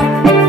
out.